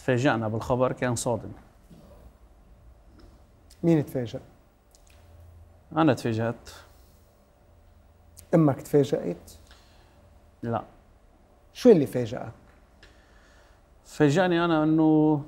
تفاجأنا بالخبر كان صادم. مين تفاجأ؟ أنا تفاجأت. أمك تفاجأت؟ لا. شو اللي فاجأك؟ فاجأني أنا إنه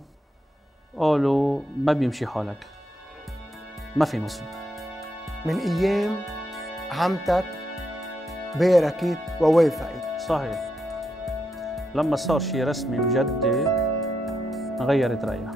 قالوا ما بيمشي حالك. ما في نصيب. من أيام عمتك باركت ووافقت. صحيح. لما صار شيء رسمي وجدي غيرت رأيها.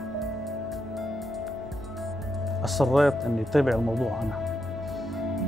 أصريت إني تابع الموضوع أنا.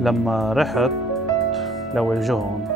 لما رحت لواجههم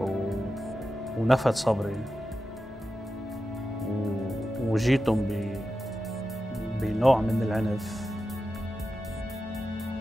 و... ونفد صبري و... وجيتهم ب... بنوع من العنف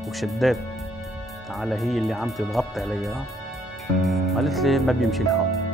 وشديت على هي اللي عم تضغط عليها. قالت لي ما بيمشي الحال.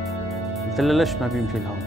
قلت لها ليش ما بيمشي الحال؟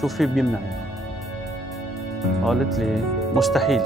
شو في بيمنعني قالت لي مستحيل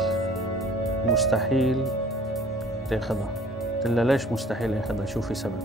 مستحيل تاخذها قلت لها ليش مستحيل اخذها شو في سبب.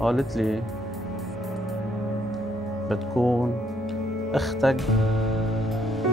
قالت لي بتكون أختك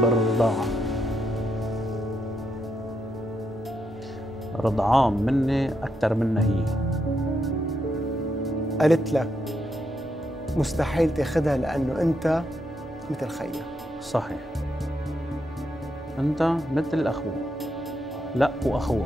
بالرضاعة رضعان مني أكثر منها هي. قالت لك مستحيل تاخذها لأنه أنت مثل خيها صحيح. أنت مثل الأخوة. لا وأخوة.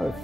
أوف.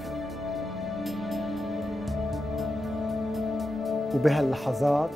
وبهاللحظات؟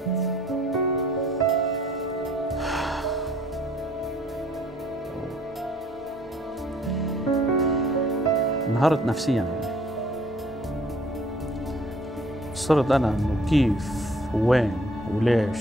انهارت نفسيا. يعني صرت أنا إنه كيف وين وليش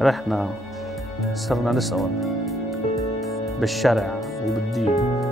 رحنا صرنا نسأل. بالشرع وبالدين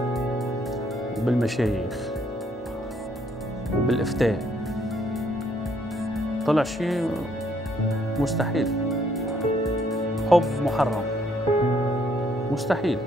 وبالمشايخ وبالإفتاء. طلع شيء مستحيل. حب محرم. مستحيل.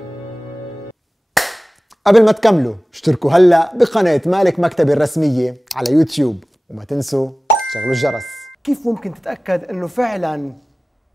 قبل ما تكملوا اشتركوا هلا بقناة مالك مكتبي الرسمية على يوتيوب وما تنسوا شغلوا الجرس. كيف ممكن تتأكد إنه فعلا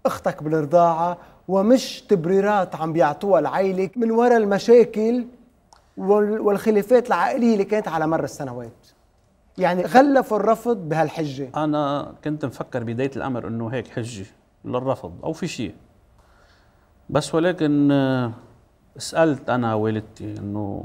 أختك بالرضاعة ومش تبريرات عم بيعطوها لعائلك من وراء المشاكل وال- والخلافات العائلية اللي كانت على مر السنوات. يعني غلفوا الرفض بهالحجة. أنا كنت مفكر بداية الأمر إنه هيك حجة للرفض أو في شيء. بس ولكن آه، سألت أنا والدتي إنه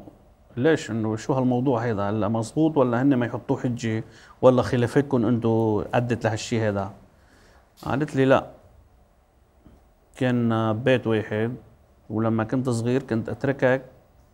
ليش إنه شو هالموضوع هذا هلا مزبوط ولا هن ما يحطوه حجة؟ ولا خلافاتكم أنتم أدت لهالشيء هذا قالت لي لا. كان بيت واحد ولما كنت صغير كنت أتركك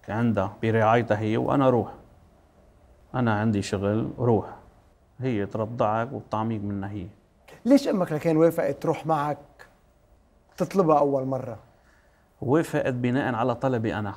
عندها برعايتها هي وأنا أروح. أنا عندي شغل روح. هي ترضعك وبطعميك منها هي. ليش أمك لكان وافقت تروح معك تطلبها أول مرة؟ وافقت بناء على طلبي أنا.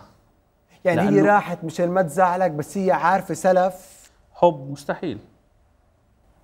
يعني هي راحت مشان ما تزعلك بس هي عارفة سلف؟ حب مستحيل.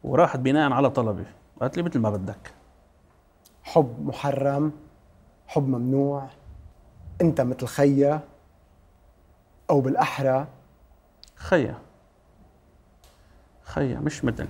وراحت بناء على طلبي. قالت لي مثل ما بدك. حب محرم؟ حب ممنوع انت مثل خيا أو بالأحرى. خيا خيا مش مثل.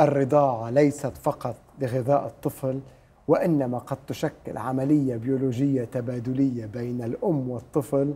الرضاعة ليست فقط لغذاء الطفل وإنما قد تشكل عملية بيولوجية تبادلية بين الأم والطفل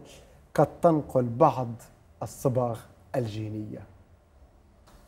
قد تنقل بعض الصباغ الجينية.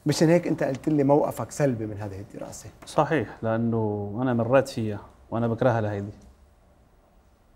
مشان هيك أنت قلت لي موقفك سلبي من هذه الدراسة. صحيح لأنه أنا مريت فيها وأنا بكرهها لهيدي.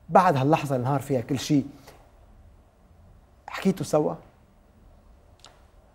بعد هاللحظة اللي انهار فيها كل شيء حكيتوا سوا؟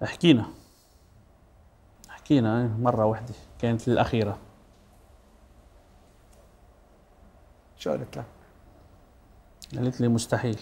حكينا. حكينا مرة واحدة كانت الأخيرة. شو قالت لك؟ قالت لي مستحيل.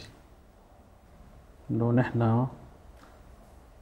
انه نحن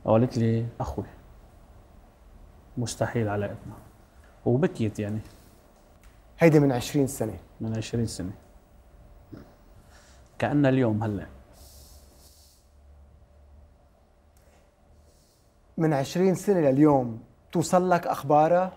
قالت لي أخوي. مستحيل علاقتنا. وبكيت يعني. هيدي من عشرين سنة. من 20 سنة. كأن اليوم هلأ. من عشرين سنة لليوم توصل لك أخبارها؟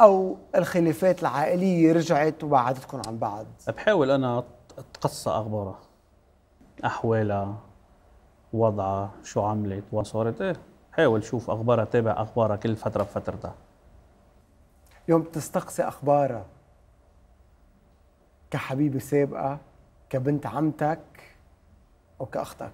أو الخلافات العائلية رجعت وبعدتكم عن بعض؟ بحاول أنا أتقصى أخبارها. أحوالها وضعها شو عملت وصارت إيه. بحاول شوف أخبارها تابع أخبارها كل فترة بفترتها. يوم تستقصي أخبارها كحبيبة سابقة كبنت عمتك أو كأختك؟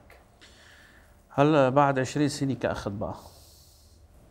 هلا بعد 20 سنة كاخذ بقى.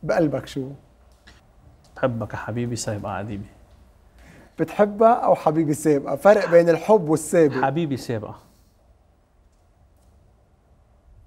بقلبك شو؟ بحبك يا حبيبي سابقة عديمة. بتحبها أو حبيبة سابقة؟ فرق بين الحب والسابق. حبيبي سابقة.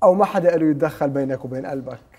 أو ما حدا له يتدخل بينك وبين قلبك.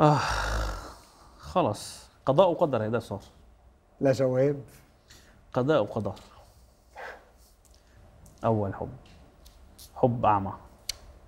آه. خلص قضاء وقدر هيدا صار لا جواب. قضاء وقدر. أول حب. حب أعمى.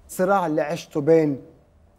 الصراع اللي عشته بين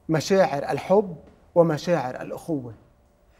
مشاعر الحب ومشاعر الأخوة.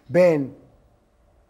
بين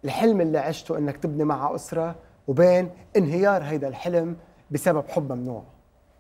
الحلم اللي عشته إنك تبني معه أسرة وبين انهيار هيدا الحلم بسبب حب ممنوع.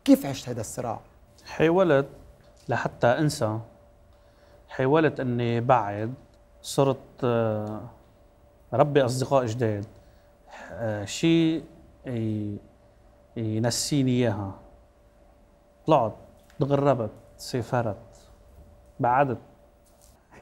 كيف عشت هذا الصراع؟ حاولت لحتى انسى حاولت إني بعد صرت آه، ربي اصدقاء جداد آه، شيء ينسيني إياها. طلعت تغربت سافرت بعدت.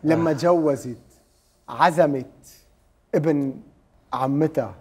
لما تجوزت عزمت ابن عمتها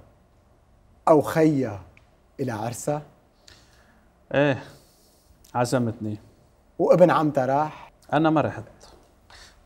أو خيها إلى عرسها؟ إيه عزمتني. وابن عمتها راح؟ أنا ما رحت.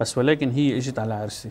بس ولكن هي إجت على عرسي.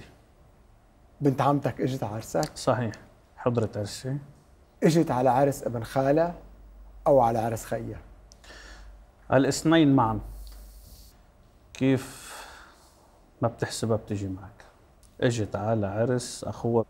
بنت عمتك إجت على عرسك؟ صحيح. حضرت عرسي. إجت على عرس ابن خالها أو على عرس خيها الاثنين معا. كيف ما بتحسبها بتجي معك؟ إجت على عرس اخوها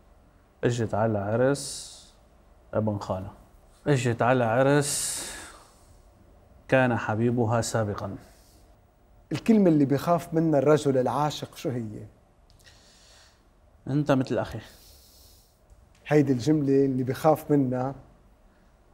إجت على عرس ابن خالها إجت على عرس كان حبيبها سابقا. الكلمة اللي بيخاف منها الرجل العاشق شو هي؟ أنت مثل أخي. هيدي الجملة اللي بيخاف منها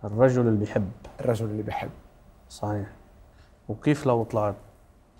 الرجل اللي بيحب. الرجل اللي بيحب. صحيح. وكيف لو طلعت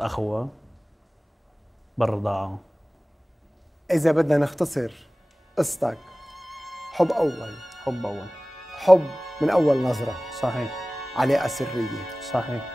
أخوة بالرضاعة إذا بدنا نختصر قصتك حب أول. حب أول. حب من أول نظرة. صحيح. علاقة سرية. صحيح.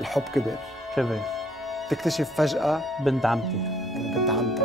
الحب كبر. كبر. تكتشف فجأة بنت عمتي. بنت عمتك.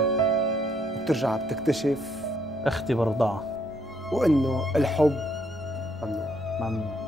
وبترجع بتكتشف أختي برضاعة. وإنه الحب ممنوع. ممنوع.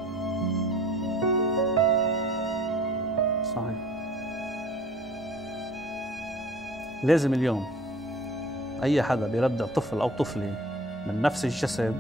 صحيح. لازم اليوم أي حدا بيرضع طفل أو طفلة من نفس الجسد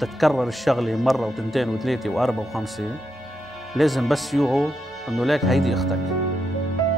تتكرر الشغلة مرة وتنتين وثلاثة وأربعة وخمسة لازم بس يوعوا إنه ليك هيدي أختك.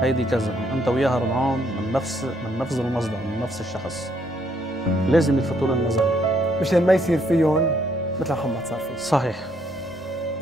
هيدي كذا. أنت وياها رضعان من نفس من نفس المصدر من نفس الشخص. لازم يلفتوا لنا النظر مشان ما يصير فيهم مثل محمد صار فيه. صحيح.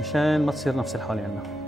مشان ما تصير نفس الحالة عندنا.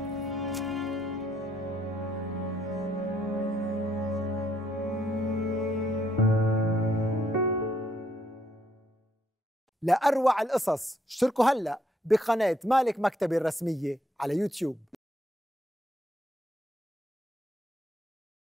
لأروع القصص. اشتركوا هلأ بقناة مالك مكتبي الرسمية على يوتيوب.